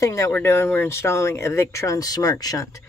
thing that we're doing, we're installing a Victron Smart Shunt.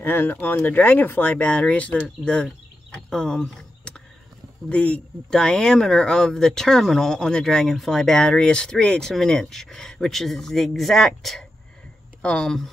And on the Dragonfly batteries, the, the, um, the diameter of the terminal on the Dragonfly battery is 3 eighths of an inch, which is the exact um,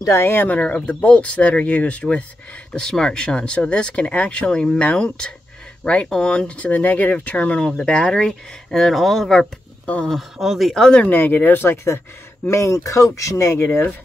diameter of the bolts that are used with the Smart Shunt. So this can actually mount right on to the negative terminal of the battery. And then all of our, uh, all the other negatives, like the main coach negative,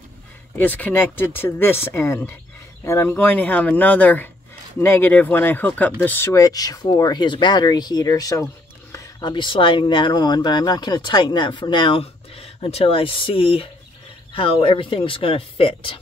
is connected to this end. And I'm going to have another negative when I hook up the switch for his battery heater. So I'll be sliding that on, but I'm not going to tighten that for now until I see how everything's going to fit.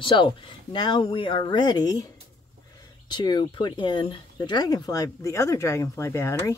So now we are ready to put in the Dragonfly, the other Dragonfly battery,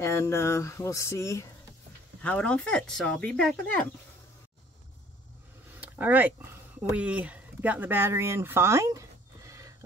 and uh, we'll see how it all fits. So I'll be back with that. All right, we got the battery in fine.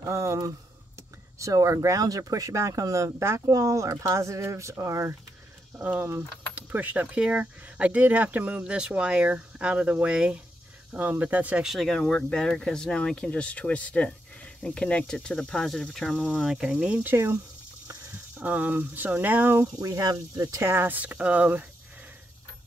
Um, so our grounds are pushed back on the back wall. Our positives are um, pushed up here. I did have to move this wire out of the way, um, but that's actually going to work better because now I can just twist it and connect it to the positive terminal like I need to. Um, so now we have the task of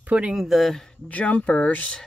putting the jumpers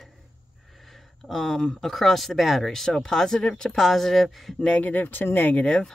um, across the battery. So positive to positive, negative to negative.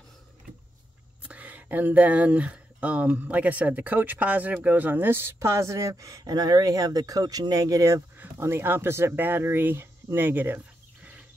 And then, um, like I said, the coach positive goes on this positive, and I already have the coach negative on the opposite battery negative.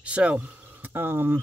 So, um,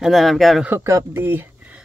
and then I've got to hook up the,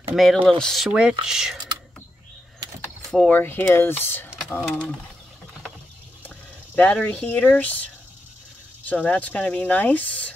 I made a little switch for his um, battery heaters. So that's going to be nice.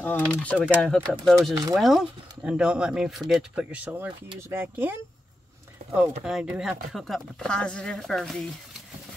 Um, so we got to hook up those as well. And don't let me forget to put your solar fuse back in. Oh, and I do have to hook up the positive, or the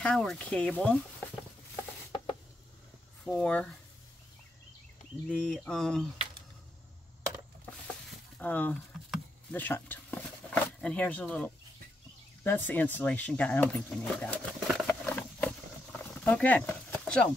power cable for the, um, uh, the shunt. And here's a little, that's the installation guy. I don't think you need that. Okay, so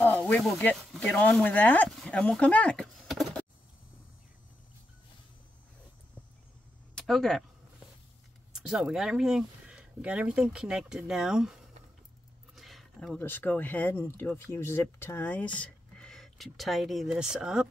uh, we will get, get on with that and we'll come back. Okay, so we got everything, we got everything connected now. I will just go ahead and do a few zip ties to tidy this up.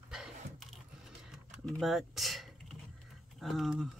But um,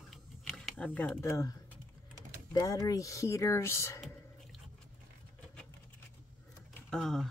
I've got the battery heaters uh,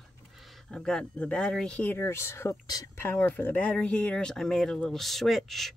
I've got the battery heaters hooked, power for the battery heaters. I made a little switch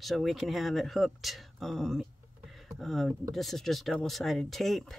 so we can have it hooked. Um, uh, this is just double-sided tape.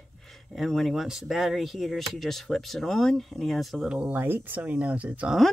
And when he wants the battery heaters, he just flips it on. And he has a little light so he knows it's on.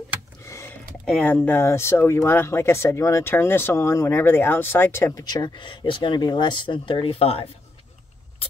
And uh, so you want to, like I said, you want to turn this on whenever the outside temperature is going to be less than 35.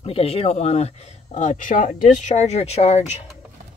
Because you don't want to uh, discharge or charge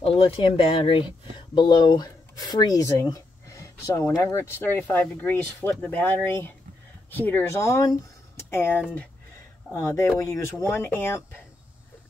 a lithium battery below freezing. So whenever it's 35 degrees, flip the battery heaters on and uh, they will use one amp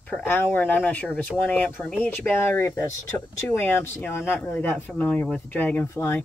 per hour and I'm not sure if it's one amp from each battery if that's two amps you know I'm not really that familiar with Dragonfly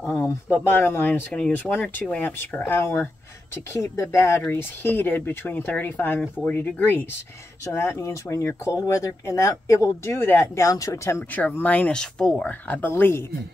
um, but bottom line it's going to use one or two amps per hour to keep the batteries heated between 35 and 40 degrees. So that means when you're cold weather, and that it will do that down to a temperature of minus four, I believe. Mm.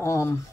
Um,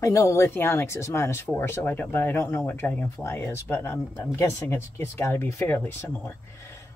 I know Lithionics is minus four, so I don't, but I don't know what Dragonfly is, but I'm, I'm guessing it's, it's got to be fairly similar.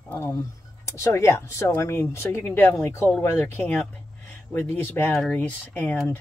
Um, so yeah, so I mean, so you can definitely cold weather camp with these batteries and,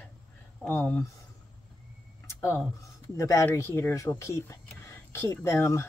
um, uh, the battery heaters will keep keep them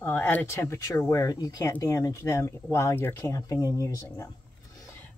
uh, at a temperature where you can't damage them while you're camping and using them.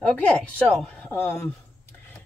Okay, so um,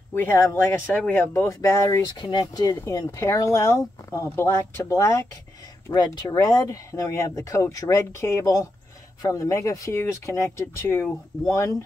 we have, like I said, we have both batteries connected in parallel, uh, black to black, red to red. And then we have the coach red cable from the Mega Fuse connected to one,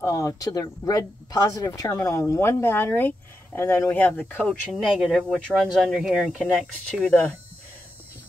uh, to the red positive terminal on one battery. And then we have the coach negative, which runs under here and connects to the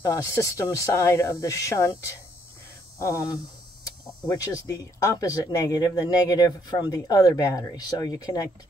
uh, system side of the shunt um, which is the opposite negative, the negative from the other battery. So you connect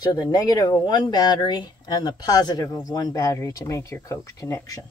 to the negative of one battery and the positive of one battery to make your coach connection.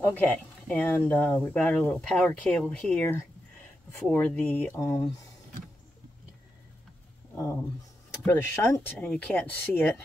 Okay, and uh, we've got a little power cable here for the um, um, for the shunt, and you can't see it.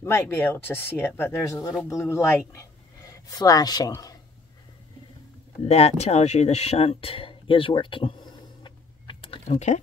You might be able to see it, but there's a little blue light flashing. That tells you the shunt is working. Okay.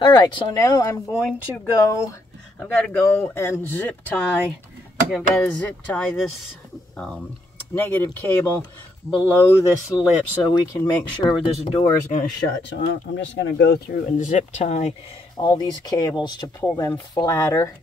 All right, so now I'm going to go, I've got to go and zip tie, I've got to zip tie this um, negative cable below this lip so we can make sure this door is going to shut. So I'm just going to go through and zip tie all these cables to pull them flatter.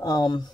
Um,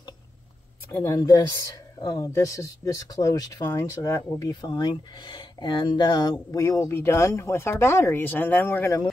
and then this, uh, this is this closed fine, so that will be fine. And uh, we will be done with our batteries. And then we're going to move.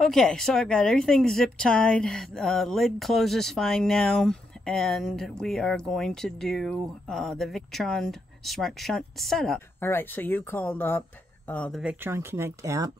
Okay, so I've got everything zip tied. Uh, lid closes fine now. And we are going to do uh, the Victron Smart Shunt setup. All right, so you called up uh, the Victron Connect app.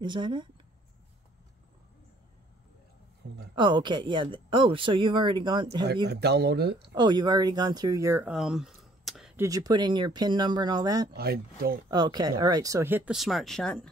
Is that it? Oh, okay, yeah. Oh, so you've already gone, have I, you? I downloaded it. Oh, you've already gone through your, um, did you put in your PIN number and all that? I don't. Okay, No. all right, so hit the Smart Shunt.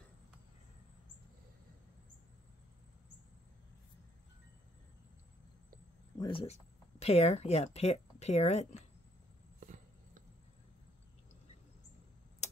What is this? Pair, yeah, pair, pair it.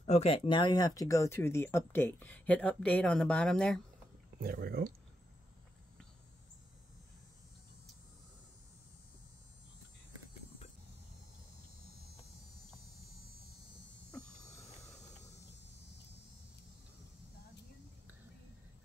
Okay, now you have to go through the update. Hit update on the bottom there. There we go.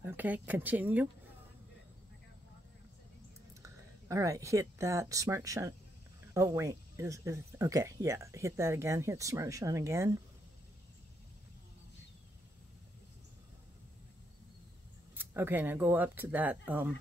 Okay, continue. All right, hit that smart shunt. Oh wait, is, is okay? Yeah, hit that again. Hit smart shunt again. Okay, now go up to that um,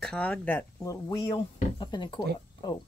cog, that little wheel up in the corner. Oh,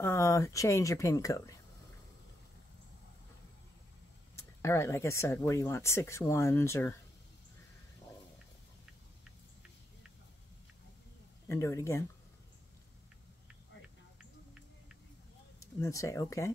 uh, change your pin code. All right, like I said, what do you want? Six ones or and do it again. And then say okay.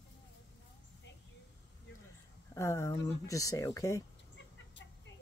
Um, just say okay.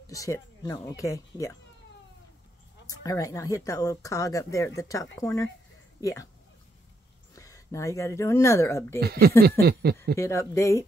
Just hit, no, okay, yeah. All right, now hit that little cog up there at the top corner. Yeah. Now you got to do another update. hit update.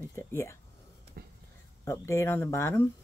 Right there, yeah. Update on the bottom.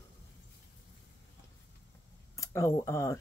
Oh, uh,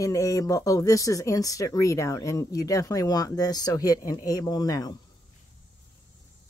enable, oh, this is instant readout, and you definitely want this, so hit enable now.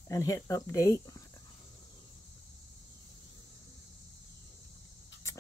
And hit update.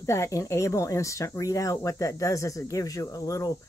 That enable instant readout, what that does is it gives you a little,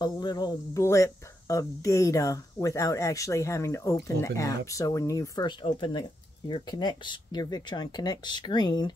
a little blip of data without actually having to open, Open the the app. app. So when you first open the your Connect, your Victron Connect screen,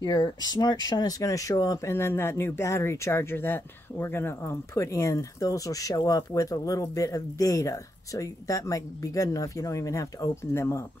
your smart shunt is going to show up and then that new battery charger that we're going to um, put in those will show up with a little bit of data. So you, that might be good enough you don't even have to open them up.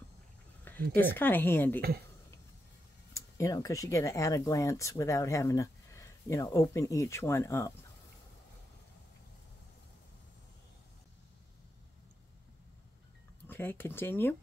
It's kind of handy you know because you get it at a glance without having to you know open each one up. Okay continue.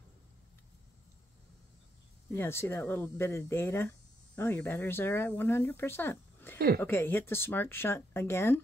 Yeah see that little bit of data Oh, your batteries are at 100%. Hmm. Okay, hit the smart shunt again.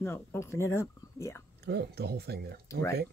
No, open it up. Yeah. Oh, the whole thing there. Okay.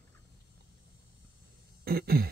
Right.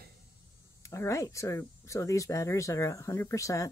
All right. So so these batteries are 100%.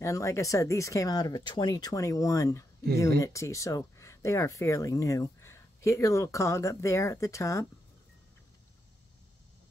And like I said, these came out of a 2021 Unity, so they are fairly new. Hit your little cog up there at the top.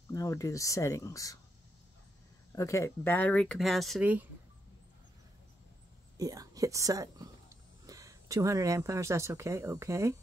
Now we'll do the settings. Okay, battery capacity. Yeah, hit set. 200 amp hours, that's okay, okay.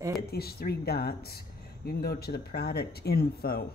And hit these three dots. You can go to the product info.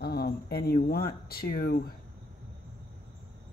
Um, and you want to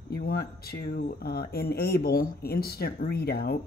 you want to uh, enable instant readout.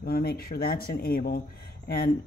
You want to make sure that's enabled, and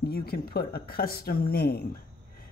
you can put a custom name.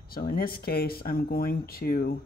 So in this case, I'm going to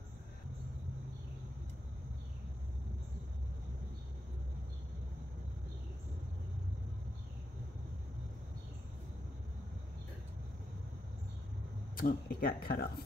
Oh, it got cut off.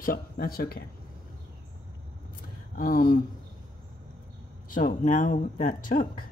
So that's okay. Um, so now that took,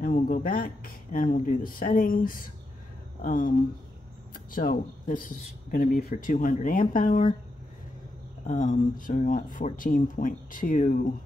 and we'll go back and we'll do the settings. Um, so this is going to be for 200 amp hour. Um, so we want 14.2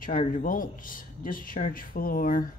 charge volts, discharge floor,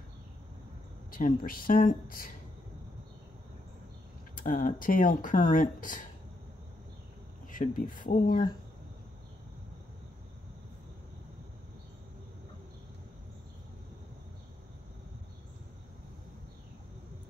10%, uh, tail current should be 4.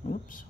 Oops.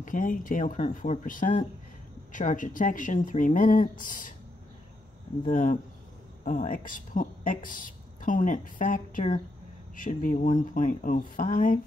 Okay, tail current 4%, charge detection 3 minutes, the uh, expo exponent factor should be 1.05,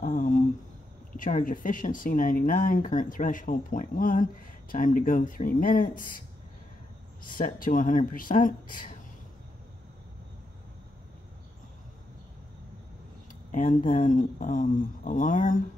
um, charge efficiency 99, current threshold 0.1, time to go 3 minutes, set to 100%. And then um, alarm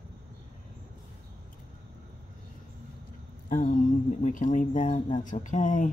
Um, we can leave that, that's okay.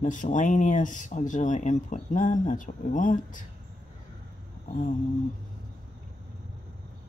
Miscellaneous, auxiliary input none, that's what we want. Um,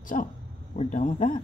so, we're done with that.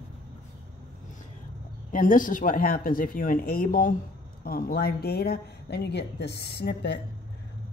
And this is what happens if you enable um, live data, then you get this snippet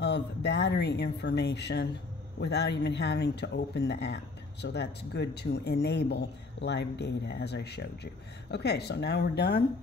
of battery information without even having to open the app. So that's good to enable live data as I showed you. Okay, so now we're done.